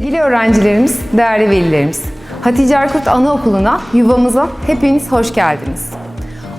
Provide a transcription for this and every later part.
Sevgili öğrencilerimiz, değerli velilerimiz. Hatice Erkurt Anaokulu'na, yuvamıza hepiniz hoş geldiniz.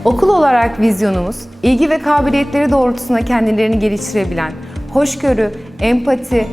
Okul olarak vizyonumuz, ilgi ve kabiliyetleri doğrultusunda kendilerini geliştirebilen, hoşgörü, empati,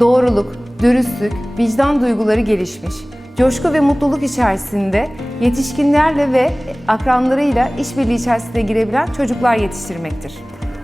doğruluk, dürüstlük, vicdan duyguları gelişmiş, coşku ve mutluluk içerisinde yetişkinlerle ve akranlarıyla işbirliği içerisine girebilen çocuklar yetiştirmektir.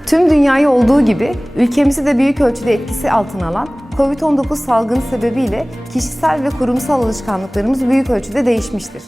Tüm dünyayı olduğu gibi ülkemizi de büyük ölçüde etkisi altına alan COVID-19 salgını sebebiyle kişisel ve kurumsal alışkanlıklarımız büyük ölçüde değişmiştir.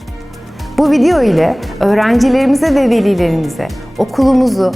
Bu video ile öğrencilerimize ve velilerimize okulumuzu,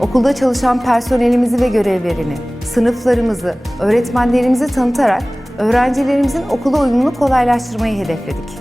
okulda çalışan personelimizi ve görevlerini, sınıflarımızı, öğretmenlerimizi tanıtarak öğrencilerimizin okula uyumunu kolaylaştırmayı hedefledik.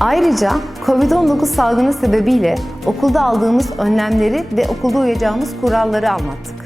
Ayrıca COVID-19 salgını sebebiyle okulda aldığımız önlemleri ve okulda uyacağımız kuralları anlattık.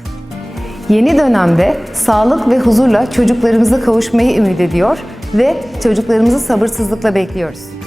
Yeni dönemde sağlık ve huzurla çocuklarımıza kavuşmayı ümit ediyor ve çocuklarımızı sabırsızlıkla bekliyoruz.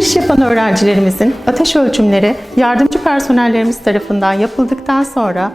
Giriş yapan öğrencilerimizin ateş ölçümleri yardımcı personellerimiz tarafından yapıldıktan sonra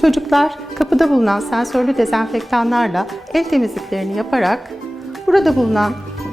çocuklar kapıda bulunan sensörlü dezenfektanlarla el temizliklerini yaparak burada bulunan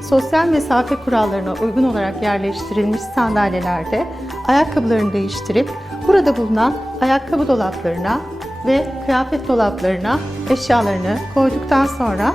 sosyal mesafe kurallarına uygun olarak yerleştirilmiş sandalyelerde ayakkabılarını değiştirip burada bulunan ayakkabı dolaplarına ve kıyafet dolaplarına eşyalarını koyduktan sonra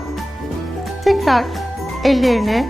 Tekrar ellerini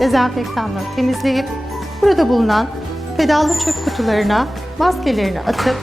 dezenfektanla temizleyip burada bulunan pedallı çöp kutularına maskelerini atıp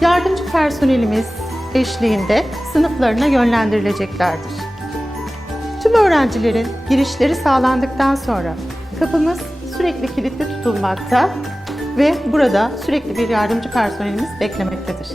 yardımcı personelimiz eşliğinde sınıflarına yönlendirileceklerdir. Tüm öğrencilerin girişleri sağlandıktan sonra kapımız sürekli kilitli tutulmakta ve burada sürekli bir yardımcı personelimiz beklemektedir.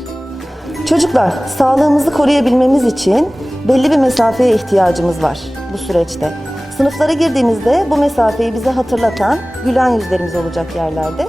Çocuklar, sağlığımızı koruyabilmemiz için belli bir mesafeye ihtiyacımız var bu süreçte. Sınıflara girdiğinizde bu mesafeyi bize hatırlatan gülen yüzlerimiz olacak yerlerde.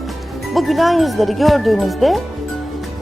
Bu gülen yüzleri gördüğünüzde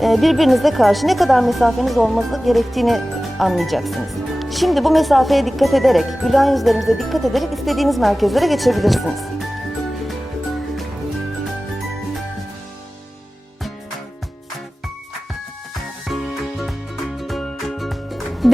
e, birbirinize karşı ne kadar mesafeniz olması gerektiğini anlayacaksınız. Şimdi bu mesafeye dikkat ederek, gülen yüzlerimize dikkat ederek istediğiniz merkezlere geçebilirsiniz.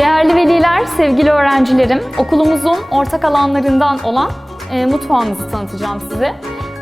Değerli veliler, sevgili öğrencilerim, okulumuzun ortak alanlarından olan e, mutfağımızı tanıtacağım size.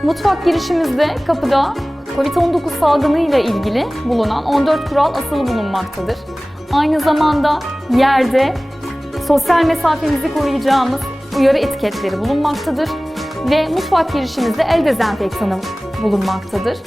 Mutfak girişimizde kapıda COVID-19 salgını ile ilgili bulunan 14 kural asılı bulunmaktadır. Aynı zamanda yerde sosyal mesafemizi koruyacağımız uyarı etiketleri bulunmaktadır ve mutfak girişimizde el dezenfektanı bulunmaktadır.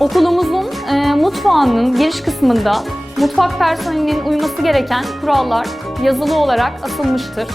Okulumuzun e, mutfağının giriş kısmında mutfak personelinin uyması gereken kurallar yazılı olarak asılmıştır.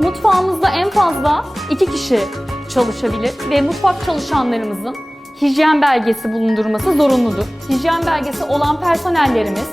Mutfağımızda en fazla iki kişi çalışabilir ve mutfak çalışanlarımızın hijyen belgesi bulundurması zorunludur. Hijyen belgesi olan personellerimiz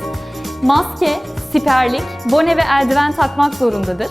maske, siperlik, bone ve eldiven takmak zorundadır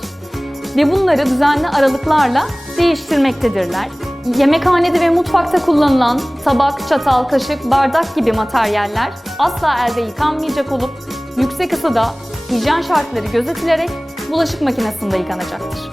ve bunları düzenli aralıklarla değiştirmektedirler. Yemekhanede ve mutfakta kullanılan tabak, çatal, kaşık, bardak gibi materyaller asla elde yıkanmayacak olup yüksek ısıda hijyen şartları gözetilerek bulaşık makinesinde yıkanacaktır.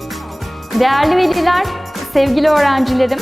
Değerli veliler, sevgili öğrencilerim,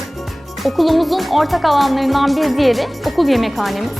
okulumuzun ortak alanlarından bir diğeri okul yemekhanemiz.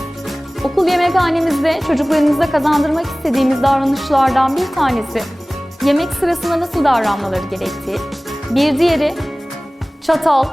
Okul yemekhanemizde çocuklarımıza kazandırmak istediğimiz davranışlardan bir tanesi yemek sırasında nasıl davranmaları gerektiği, bir diğeri çatal,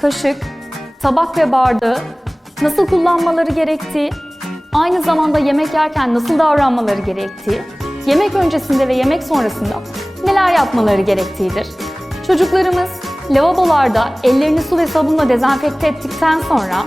kaşık, tabak ve bardağı nasıl kullanmaları gerektiği, aynı zamanda yemek yerken nasıl davranmaları gerektiği, yemek öncesinde ve yemek sonrasında neler yapmaları gerektiğidir. Çocuklarımız lavabolarda ellerini su ve sabunla dezenfekte ettikten sonra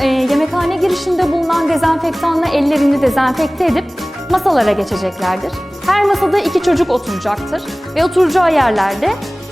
e, yemekhane girişinde bulunan dezenfektanla ellerini dezenfekte edip masalara geçeceklerdir. Her masada iki çocuk oturacaktır ve oturacağı yerlerde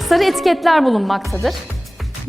sarı etiketler bulunmaktadır.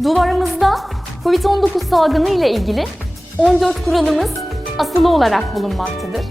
Duvarımızda COVID-19 salgını ile ilgili 14 kuralımız asılı olarak bulunmaktadır.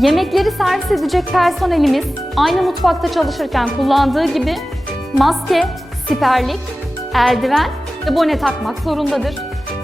Yemekleri servis edecek personelimiz aynı mutfakta çalışırken kullandığı gibi maske, siperlik, eldiven ve bone takmak zorundadır.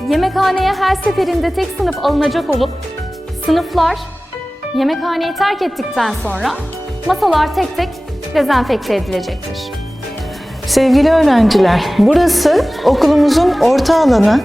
Yemekhaneye her seferinde tek sınıf alınacak olup sınıflar Yemekhaneyi terk ettikten sonra masalar tek tek dezenfekte edilecektir. Sevgili öğrenciler, burası okulumuzun orta alanı.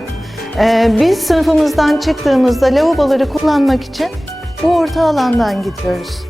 Ee, biz sınıfımızdan çıktığımızda lavaboları kullanmak için bu orta alandan gidiyoruz.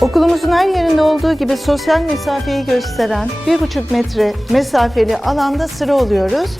Okulumuzun her yerinde olduğu gibi sosyal mesafeyi gösteren 1,5 metre mesafeli alanda sıra oluyoruz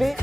ve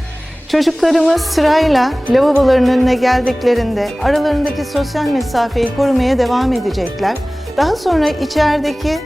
çocuklarımız sırayla lavaboların önüne geldiklerinde aralarındaki sosyal mesafeyi korumaya devam edecekler. Daha sonra içerideki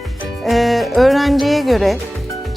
e, öğrenciye göre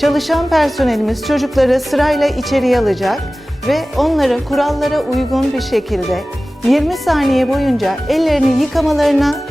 çalışan personelimiz çocukları sırayla içeriye alacak ve onları kurallara uygun bir şekilde 20 saniye boyunca ellerini yıkamalarına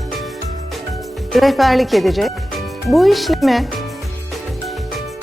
rehberlik edecek. Bu işlemi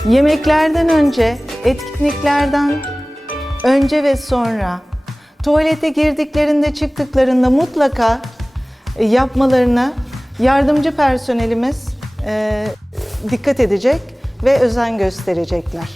yemeklerden önce, etkinliklerden önce ve sonra, tuvalete girdiklerinde çıktıklarında mutlaka e, yapmalarına yardımcı personelimiz e, dikkat edecek ve özen gösterecekler.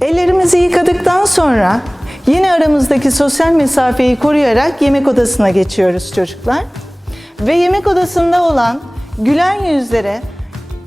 Ellerimizi yıkadıktan sonra yine aramızdaki sosyal mesafeyi koruyarak yemek odasına geçiyoruz çocuklar. Ve yemek odasında olan gülen yüzlere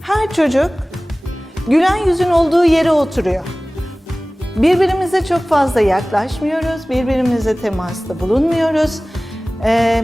her çocuk gülen yüzün olduğu yere oturuyor. Birbirimize çok fazla yaklaşmıyoruz, birbirimize temasta bulunmuyoruz. Ee,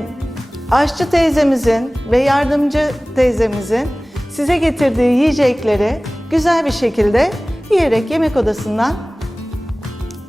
aşçı teyzemizin ve yardımcı teyzemizin size getirdiği yiyecekleri güzel bir şekilde yiyerek yemek odasından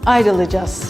ayrılacağız.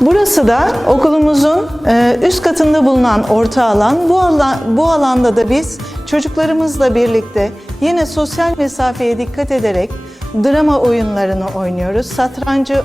Burası da okulumuzun e, üst katında bulunan orta alan. Bu alan bu alanda da biz çocuklarımızla birlikte yine sosyal mesafeye dikkat ederek drama oyunlarını oynuyoruz. Satrancı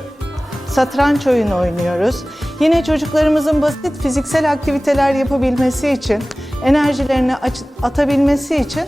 satranç oyunu oynuyoruz. Yine çocuklarımızın basit fiziksel aktiviteler yapabilmesi için, enerjilerini atabilmesi için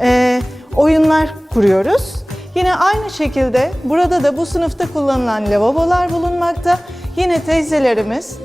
e, oyunlar kuruyoruz. Yine aynı şekilde burada da bu sınıfta kullanılan lavabolar bulunmakta. Yine teyzelerimiz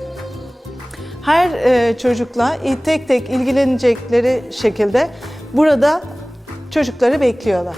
her e, çocukla tek tek ilgilenecekleri şekilde burada çocukları bekliyorlar.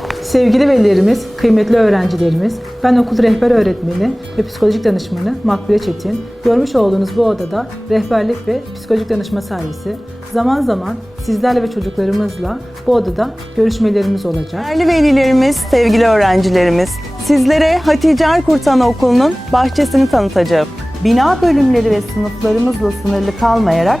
Sevgili velilerimiz, kıymetli öğrencilerimiz, ben okul rehber öğretmeni ve psikolojik danışmanı Makbule Çetin. Görmüş olduğunuz bu odada rehberlik ve psikolojik danışma servisi. Zaman zaman sizlerle ve çocuklarımızla bu odada görüşmelerimiz olacak. Değerli velilerimiz, sevgili öğrencilerimiz, sizlere Hatice Erkurt Anaokulu'nun bahçesini tanıtacağım. Bina bölümleri ve sınıflarımızla sınırlı kalmayarak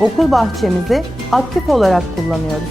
okul bahçemizi aktif olarak kullanıyoruz.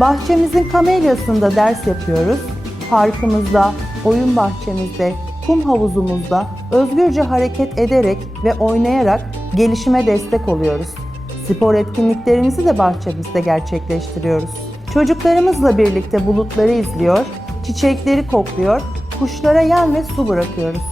Bahçemizin kamelyasında ders yapıyoruz. Parkımızda, oyun bahçemizde, kum havuzumuzda özgürce hareket ederek ve oynayarak gelişime destek oluyoruz. Spor etkinliklerimizi de bahçemizde gerçekleştiriyoruz. Çocuklarımızla birlikte bulutları izliyor, çiçekleri kokluyor, kuşlara yem ve su bırakıyoruz.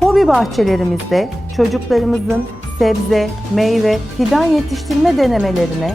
Hobi bahçelerimizde çocuklarımızın sebze, meyve, fidan yetiştirme denemelerine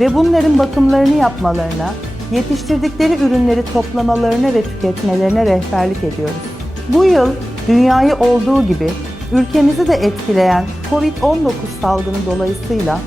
ve bunların bakımlarını yapmalarına, yetiştirdikleri ürünleri toplamalarına ve tüketmelerine rehberlik ediyoruz. Bu yıl dünyayı olduğu gibi ülkemizi de etkileyen COVID-19 salgını dolayısıyla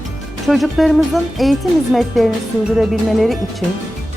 çocuklarımızın eğitim hizmetlerini sürdürebilmeleri için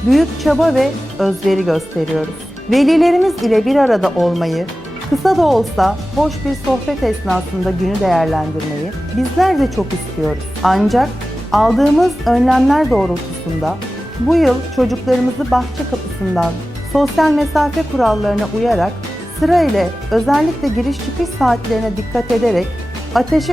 büyük çaba ve özveri gösteriyoruz. Velilerimiz ile bir arada olmayı, kısa da olsa hoş bir sohbet esnasında günü değerlendirmeyi bizler de çok istiyoruz. Ancak aldığımız önlemler doğrultusunda bu yıl çocuklarımızı bahçe kapısından sosyal mesafe kurallarına uyarak sırayla özellikle giriş çıkış saatlerine dikkat ederek ateşi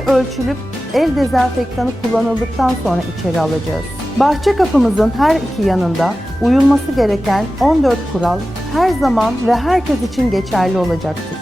ölçülüp el dezenfektanı kullanıldıktan sonra içeri alacağız. Bahçe kapımızın her iki yanında uyulması gereken 14 kural her zaman ve herkes için geçerli olacaktır.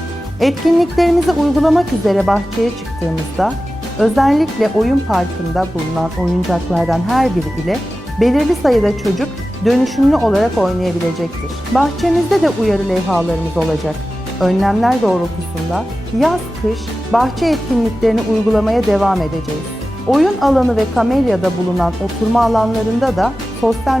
Etkinliklerimizi uygulamak üzere bahçeye çıktığımızda özellikle oyun parkında bulunan oyuncaklardan her biri ile belirli sayıda çocuk dönüşümlü olarak oynayabilecektir. Bahçemizde de uyarı levhalarımız olacak. Önlemler doğrultusunda yaz-kış bahçe etkinliklerini uygulamaya devam edeceğiz. Oyun alanı ve kamelyada bulunan oturma alanlarında da sosyal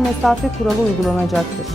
mesafe kuralı uygulanacaktır.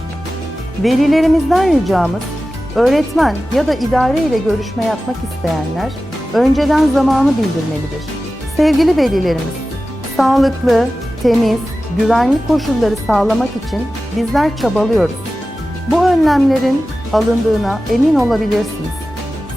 Velilerimizden ricamız, öğretmen ya da idare ile görüşme yapmak isteyenler önceden zamanı bildirmelidir. Sevgili velilerimiz, sağlıklı, temiz, güvenli koşulları sağlamak için bizler çabalıyoruz. Bu önlemlerin alındığına emin olabilirsiniz.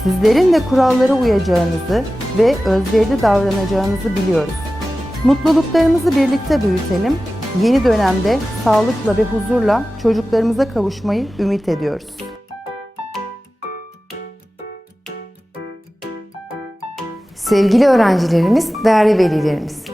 Sizlerin de kurallara uyacağınızı ve özverili davranacağınızı biliyoruz. Mutluluklarımızı birlikte büyütelim. Yeni dönemde sağlıkla ve huzurla çocuklarımıza kavuşmayı ümit ediyoruz. Sevgili öğrencilerimiz, değerli velilerimiz.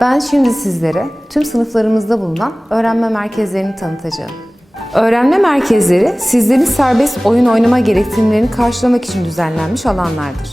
Ben şimdi sizlere tüm sınıflarımızda bulunan öğrenme merkezlerini tanıtacağım. Öğrenme merkezleri sizlerin serbest oyun oynama gereksinimlerini karşılamak için düzenlenmiş alanlardır.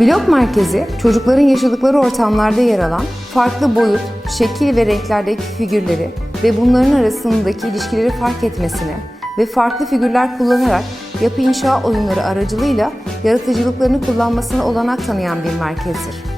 Blok merkezi, çocukların yaşadıkları ortamlarda yer alan farklı boyut, şekil ve renklerdeki figürleri ve bunların arasındaki ilişkileri fark etmesine ve farklı figürler kullanarak yapı inşa oyunları aracılığıyla yaratıcılıklarını kullanmasına olanak tanıyan bir merkezdir.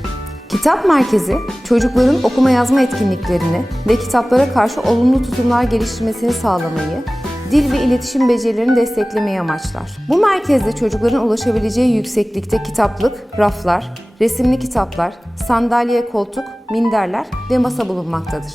Kitap merkezi, çocukların okuma yazma etkinliklerini ve kitaplara karşı olumlu tutumlar geliştirmesini sağlamayı, dil ve iletişim becerilerini desteklemeyi amaçlar. Bu merkezde çocukların ulaşabileceği yükseklikte kitaplık, raflar, resimli kitaplar, sandalye, koltuk, minderler ve masa bulunmaktadır.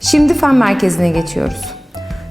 Şimdi fen merkezine geçiyoruz.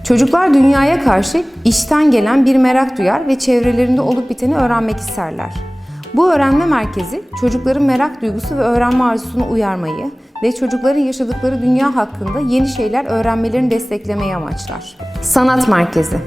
Çocuklar dünyaya karşı içten gelen bir merak duyar ve çevrelerinde olup biteni öğrenmek isterler. Bu öğrenme merkezi çocukların merak duygusu ve öğrenme arzusunu uyarmayı ve çocukların yaşadıkları dünya hakkında yeni şeyler öğrenmelerini desteklemeyi amaçlar. Sanat merkezi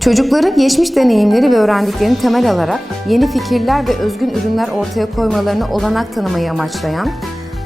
Çocukların geçmiş deneyimleri ve öğrendiklerini temel alarak yeni fikirler ve özgün ürünler ortaya koymalarına olanak tanımayı amaçlayan,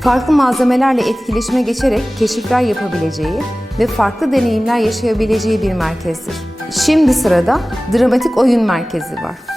farklı malzemelerle etkileşime geçerek keşifler yapabileceği ve farklı deneyimler yaşayabileceği bir merkezdir. Şimdi sırada dramatik oyun merkezi var.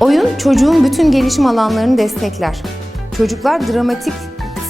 Oyun çocuğun bütün gelişim alanlarını destekler. Çocuklar dramatik,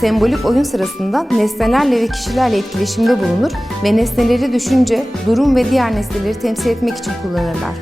sembolik oyun sırasında nesnelerle ve kişilerle etkileşimde bulunur ve nesneleri düşünce, durum ve diğer nesneleri temsil etmek için kullanırlar.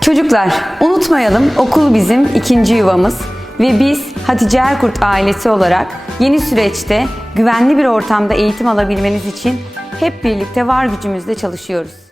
Çocuklar, unutmayalım okul bizim ikinci yuvamız ve biz Hatice Erkurt ailesi olarak yeni süreçte güvenli bir ortamda eğitim alabilmeniz için hep birlikte var gücümüzle çalışıyoruz.